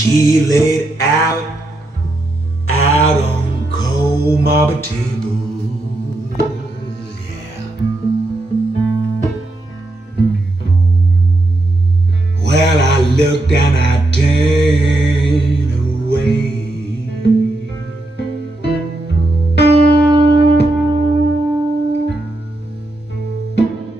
She laid out, out on cold marble table. Yeah. Well, I looked and I turned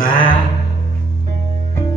my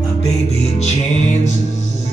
my baby chances?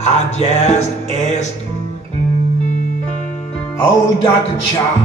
I just asked old Dr. Chop.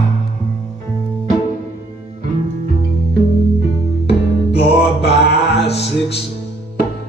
Boy, by six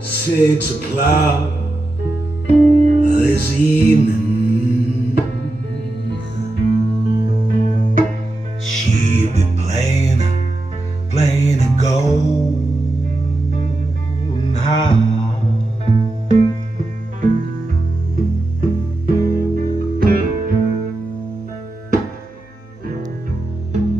six o'clock this evening. Let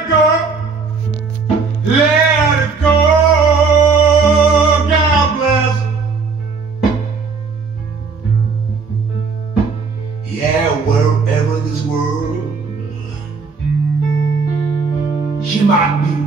it go, let it go, God bless. Yeah, wherever this world she might be.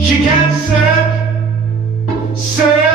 She can't search, search